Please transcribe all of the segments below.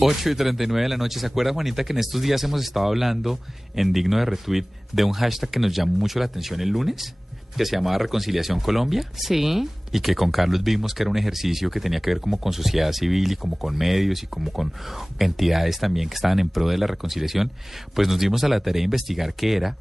8 y 39 de la noche. ¿Se acuerda, Juanita, que en estos días hemos estado hablando en Digno de Retweet de un hashtag que nos llamó mucho la atención el lunes? Que se llamaba Reconciliación Colombia. Sí. Y que con Carlos vimos que era un ejercicio que tenía que ver como con sociedad civil y como con medios y como con entidades también que estaban en pro de la reconciliación. Pues nos dimos a la tarea de investigar qué era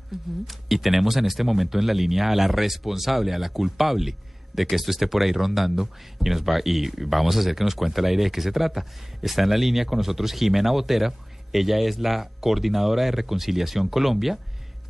y tenemos en este momento en la línea a la responsable, a la culpable de que esto esté por ahí rondando y nos va y vamos a hacer que nos cuente al aire de qué se trata. Está en la línea con nosotros Jimena Botera, ella es la coordinadora de Reconciliación Colombia,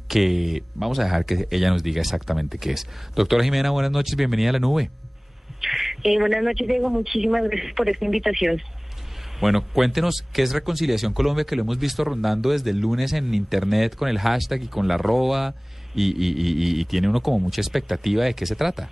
que vamos a dejar que ella nos diga exactamente qué es. Doctora Jimena, buenas noches, bienvenida a la nube. Eh, buenas noches, Diego. Muchísimas gracias por esta invitación. Bueno, cuéntenos qué es Reconciliación Colombia, que lo hemos visto rondando desde el lunes en internet con el hashtag y con la arroba, y, y- y- y tiene uno como mucha expectativa de qué se trata.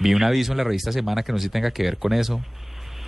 Vi un aviso en la revista Semana que no sé si tenga que ver con eso.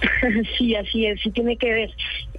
Sí, así es, sí tiene que ver.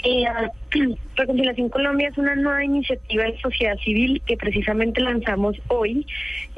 Eh, Reconciliación Colombia es una nueva iniciativa de sociedad civil que precisamente lanzamos hoy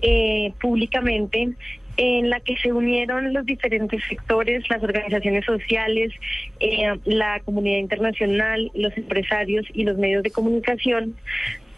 eh, públicamente en la que se unieron los diferentes sectores, las organizaciones sociales, eh, la comunidad internacional, los empresarios y los medios de comunicación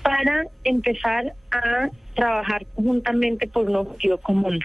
para empezar a trabajar conjuntamente por un objetivo común,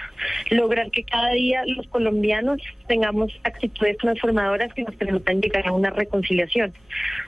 lograr que cada día los colombianos tengamos actitudes transformadoras que nos permitan llegar a una reconciliación,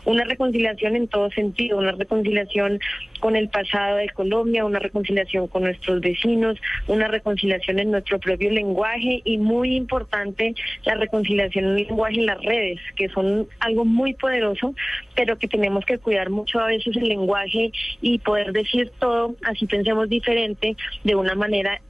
una reconciliación en todo sentido, una reconciliación con el pasado de Colombia, una reconciliación con nuestros vecinos, una reconciliación en nuestro propio lenguaje y muy importante la reconciliación en el lenguaje en las redes, que son algo muy poderoso, pero que tenemos que cuidar mucho a veces el lenguaje y poder decir todo, así pensemos diferente, de una manera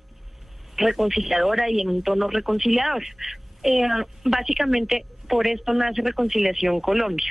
reconciliadora y en un tono reconciliador. Eh, básicamente por esto nace Reconciliación Colombia.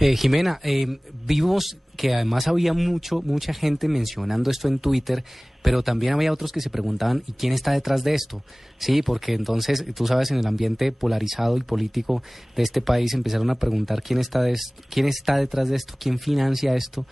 Eh, Jimena, eh, vimos que además había mucho, mucha gente mencionando esto en Twitter, pero también había otros que se preguntaban, ¿y quién está detrás de esto? Sí, porque entonces, tú sabes, en el ambiente polarizado y político de este país empezaron a preguntar quién está, des- quién está detrás de esto, quién financia esto,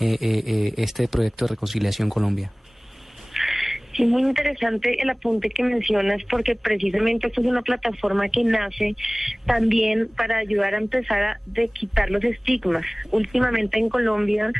eh, eh, eh, este proyecto de Reconciliación Colombia. Sí, muy interesante el apunte que mencionas porque precisamente esto es una plataforma que nace también para ayudar a empezar a de quitar los estigmas. Últimamente en Colombia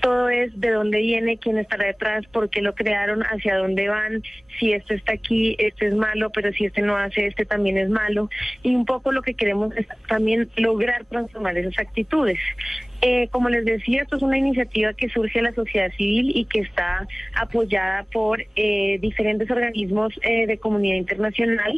todo es de dónde viene, quién estará detrás, por qué lo crearon, hacia dónde van, si esto está aquí, este es malo, pero si este no hace, este también es malo. Y un poco lo que queremos es también lograr transformar esas actitudes. Eh, como les decía, esto es una iniciativa que surge de la sociedad civil y que está apoyada por eh, diferentes organismos eh, de comunidad internacional,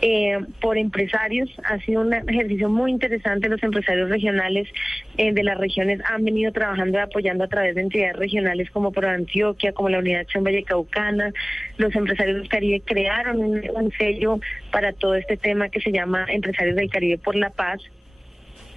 eh, por empresarios. Ha sido un ejercicio muy interesante. Los empresarios regionales eh, de las regiones han venido trabajando y apoyando a través de entidades regionales como por Antioquia, como la Unidad Acción Vallecaucana. Los empresarios del Caribe crearon un sello para todo este tema que se llama Empresarios del Caribe por la Paz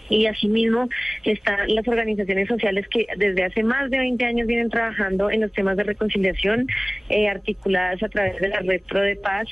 y asimismo están las organizaciones sociales que desde hace más de 20 años vienen trabajando en los temas de reconciliación eh, articuladas a través de la red Pro de Paz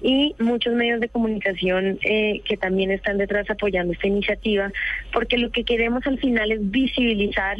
y muchos medios de comunicación eh, que también están detrás apoyando esta iniciativa porque lo que queremos al final es visibilizar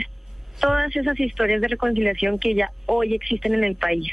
todas esas historias de reconciliación que ya hoy existen en el país.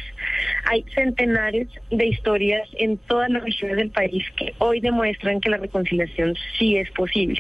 Hay centenares de historias en todas las regiones del país que hoy demuestran que la reconciliación sí es posible.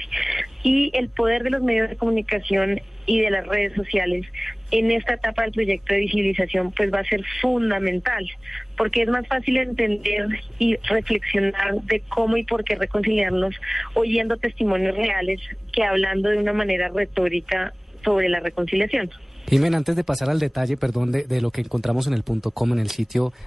Y el poder de los medios de comunicación y de las redes sociales en esta etapa del proyecto de visibilización pues va a ser fundamental, porque es más fácil entender y reflexionar de cómo y por qué reconciliarnos oyendo testimonios reales que hablando de una manera retórica sobre la reconciliación. Jimena, antes de pasar al detalle, perdón, de, de lo que encontramos en el punto com, en el sitio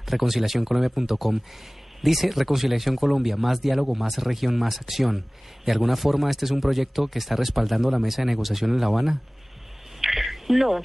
reconciliacioncolombia.com, dice Reconciliación Colombia, más diálogo, más región, más acción. ¿De alguna forma este es un proyecto que está respaldando la mesa de negociación en La Habana? No,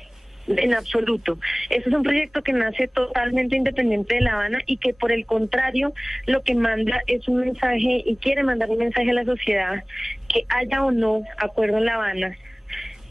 en absoluto. Este es un proyecto que nace totalmente independiente de La Habana y que por el contrario lo que manda es un mensaje y quiere mandar un mensaje a la sociedad que haya o no acuerdo en La Habana.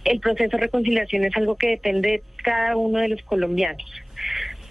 El proceso de reconciliación es algo que depende de cada uno de los colombianos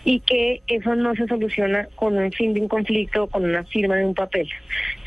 y que eso no se soluciona con un fin de un conflicto o con una firma de un papel.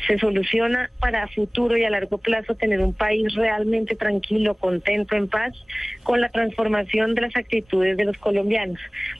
Se soluciona para futuro y a largo plazo tener un país realmente tranquilo, contento, en paz, con la transformación de las actitudes de los colombianos,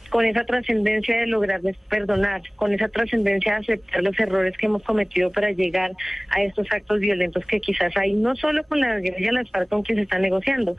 con esa trascendencia de lograr perdonar, con esa trascendencia de aceptar los errores que hemos cometido para llegar a estos actos violentos que quizás hay, no solo con la guerrilla las FARC con que se está negociando,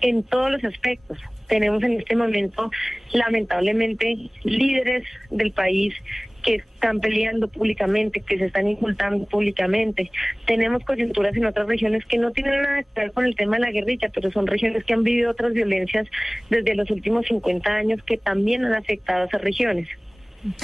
en todos los aspectos. Tenemos en este momento, lamentablemente, líderes del país que están peleando públicamente, que se están insultando públicamente. Tenemos coyunturas en otras regiones que no tienen nada que ver con el tema de la guerrilla, pero son regiones que han vivido otras violencias desde los últimos 50 años que también han afectado a esas regiones.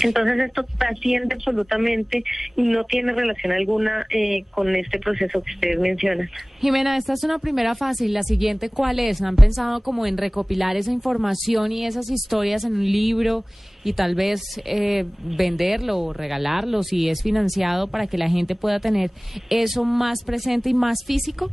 Entonces esto trasciende absolutamente y no tiene relación alguna eh, con este proceso que ustedes mencionan. Jimena, esta es una primera fase. ¿Y la siguiente cuál es? ¿Han pensado como en recopilar esa información y esas historias en un libro y tal vez eh, venderlo o regalarlo si es financiado para que la gente pueda tener eso más presente y más físico?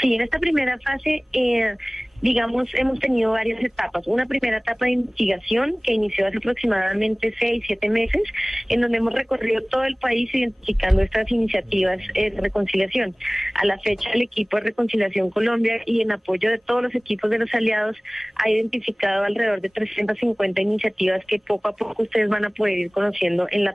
Sí, en esta primera fase... Eh, digamos, hemos tenido varias etapas. Una primera etapa de investigación que inició hace aproximadamente seis, siete meses, en donde hemos recorrido todo el país identificando estas iniciativas de reconciliación. A la fecha, el equipo de Reconciliación Colombia y en apoyo de todos los equipos de los aliados ha identificado alrededor de 350 iniciativas que poco a poco ustedes van a poder ir conociendo en la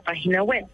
página web.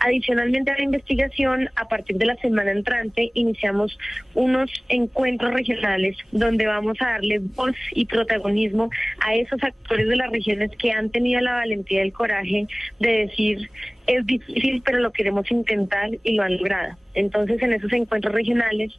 Adicionalmente a la investigación, a partir de la semana entrante, iniciamos unos encuentros regionales donde vamos a darle voz y protagonismo a esos actores de las regiones que han tenido la valentía y el coraje de decir es difícil, pero lo queremos intentar y lo han logrado. Entonces, en esos encuentros regionales,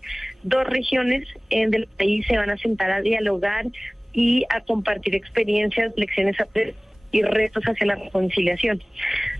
dos regiones eh, del país se van a sentar a dialogar y a compartir experiencias, lecciones aprendidas y retos hacia la reconciliación.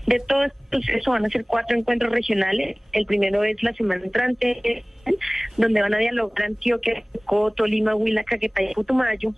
De todo este proceso van a ser cuatro encuentros regionales. El primero es la semana entrante, donde van a dialogar Antioquia, Coto, Lima, Huila, Caquetá y Putumayo.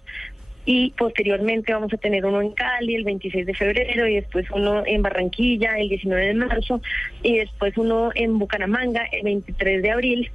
Y posteriormente vamos a tener uno en Cali el 26 de febrero y después uno en Barranquilla el 19 de marzo y después uno en Bucaramanga el 23 de abril.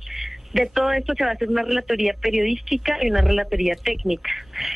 De todo esto se va a hacer una relatoría periodística y una relatoría técnica.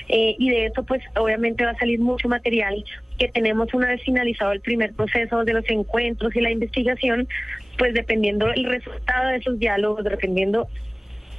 Eh, y de eso, pues, obviamente va a salir mucho material que tenemos una vez finalizado el primer proceso de los encuentros y la investigación, pues dependiendo del resultado de esos diálogos, dependiendo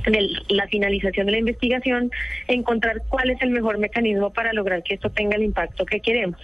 de la finalización de la investigación, encontrar cuál es el mejor mecanismo para lograr que esto tenga el impacto que queremos.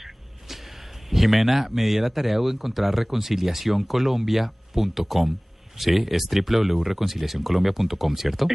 Jimena, me la tarea de encontrar reconciliacioncolombia.com Sí, es www.reconciliacioncolombia.com, ¿cierto?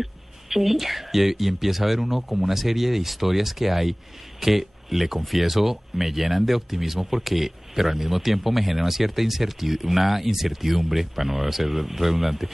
Sí. Y, empieza a ver uno como una serie de historias que hay que, le confieso, me llenan de optimismo porque, pero al mismo tiempo me genera una cierta incertidumbre, una incertidumbre, para no ser redundante,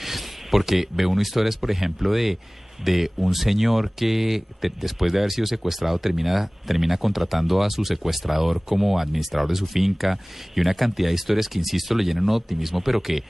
porque veo unas historias, por ejemplo, de de un señor que después de haber sido secuestrado termina, termina contratando a su secuestrador como administrador de su finca y una cantidad de historias que, insisto, le llenan de optimismo, pero que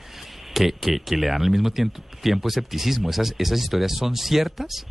que, que, le dan al mismo tiempo, tiempo escepticismo. ¿Esas, ¿Esas historias son ciertas?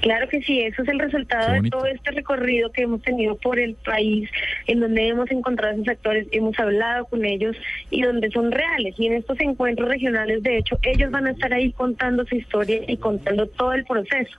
Claro que sí, eso es el resultado de todo este recorrido que hemos tenido por el país, en donde hemos encontrado a esos actores, hemos hablado con ellos y donde son reales. Y en estos encuentros regionales, de hecho, ellos van a estar ahí contando su historia y contando todo el proceso,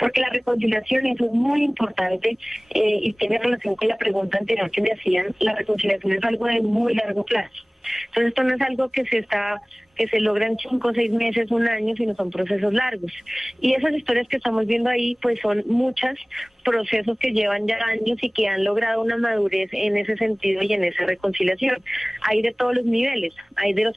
porque la reconciliación, eso es muy importante eh, y tiene relación con la pregunta anterior que me hacían, la reconciliación es algo de muy largo plazo. Entonces esto no es algo que se está que se logra en cinco, seis meses, un año, sino son procesos largos. Y esas historias que estamos viendo ahí, pues son muchos procesos que llevan ya años y que han logrado una madurez en ese sentido y en esa reconciliación. Hay de todos los niveles, hay de los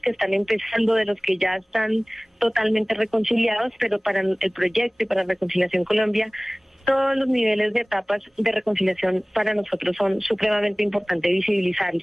que están empezando, de los que ya están totalmente reconciliados, pero para el proyecto y para Reconciliación Colombia todos los niveles de etapas de reconciliación para nosotros son supremamente importantes visibilizarlos,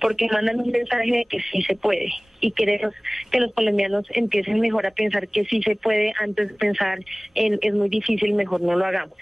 porque mandan un mensaje de que sí se puede y queremos que los colombianos empiecen mejor a pensar que sí se puede antes de pensar en es muy difícil, mejor no lo hagamos.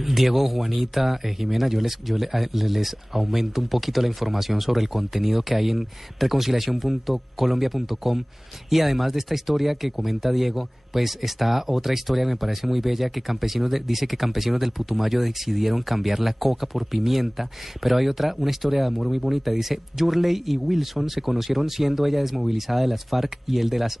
Diego, Juanita, eh, Jimena, yo les yo le- a- les aumento un poquito la información sobre el contenido que hay en reconciliación.colombia.com y además de esta historia que comenta Diego, pues está otra historia que me parece muy bella que campesinos de- dice que campesinos del Putumayo decidieron cambiar la coca por pimienta, pero hay otra una historia de amor muy bonita, dice Yurley y Wilson se conocieron siendo ella desmovilizada de las FARC y él de las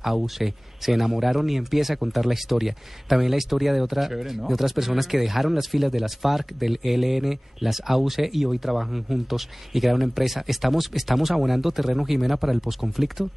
AUC, se enamoraron y empieza a contar la historia. También la historia de otra Chévere, ¿no? de otras personas que dejaron las filas de las FARC, del ELN, las AUC y hoy trabajan juntos y crearon una empresa. ¿Estamos, estamos abonando terreno, Jimena, para el posconflicto?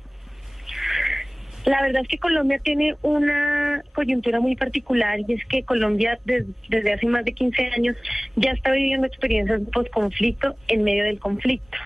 La verdad es que Colombia tiene una coyuntura muy particular y es que Colombia des- desde hace más de 15 años ya está viviendo experiencias post-conflicto en medio del conflicto.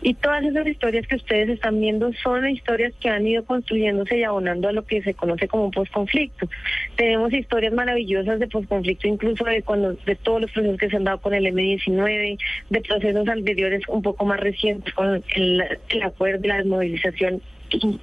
Y todas esas historias que ustedes están viendo son historias que han ido construyéndose y abonando a lo que se conoce como post-conflicto. Tenemos historias maravillosas de post-conflicto, incluso de, cuando, de todos los procesos que se han dado con el M-19, de procesos anteriores un poco más recientes con el, el acuerdo de la desmovilización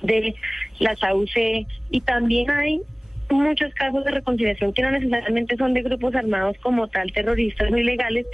de las AUC y también hay muchos casos de reconciliación que no necesariamente son de grupos armados como tal, terroristas o ilegales,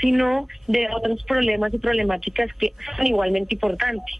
sino de otros problemas y problemáticas que son igualmente importantes.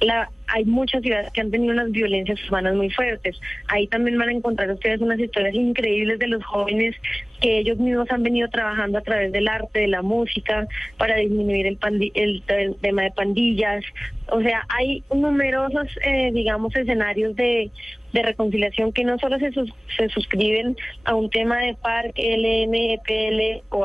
La, hay muchas ciudades que han tenido unas violencias urbanas muy fuertes. Ahí también van a encontrar ustedes unas historias increíbles de los jóvenes que ellos mismos han venido trabajando a través del arte, de la música, para disminuir el, pandi- el, tema de pandillas. O sea, hay numerosos, eh, digamos, escenarios de, reconciliación que no solo se, sus- se suscriben a un tema de FARC, LN, EPL o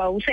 AUC.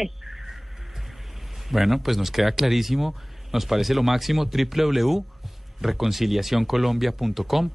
Bueno, pues nos queda clarísimo, nos parece lo máximo, www.reconciliacioncolombia.com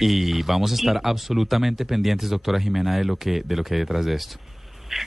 y vamos a estar absolutamente pendientes, doctora Jimena, de lo que, de lo que hay detrás de esto.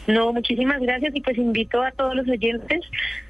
No, muchísimas gracias y pues invito a todos los oyentes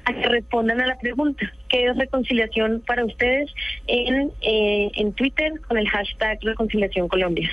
a que respondan a la pregunta, ¿qué es reconciliación para ustedes en, eh, en Twitter con el hashtag Reconciliación Colombia?